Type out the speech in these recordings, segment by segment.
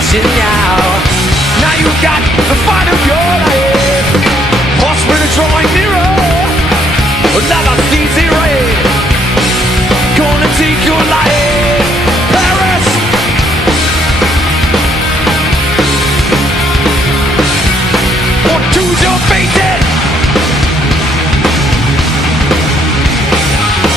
Now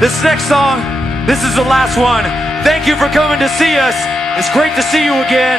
This next song, this is the last one. Thank you for coming to see us. It's great to see you again.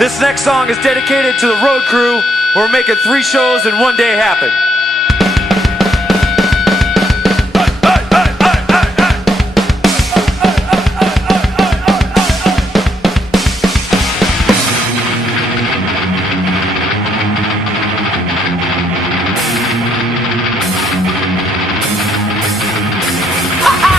This next song is dedicated to the road crew. We're making three shows in one day happen.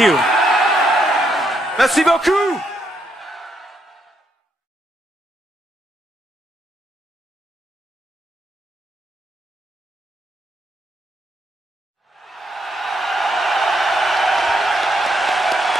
you. Merci beaucoup.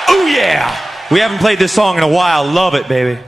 Oh yeah! We haven't played this song in a while. Love it, baby.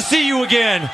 to see you again.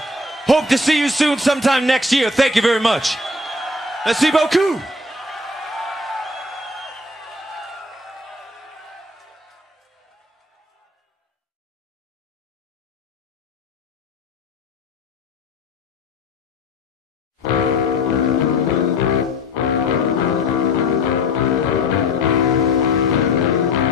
Hope to see you soon sometime next year. Thank you very much. Merci beaucoup.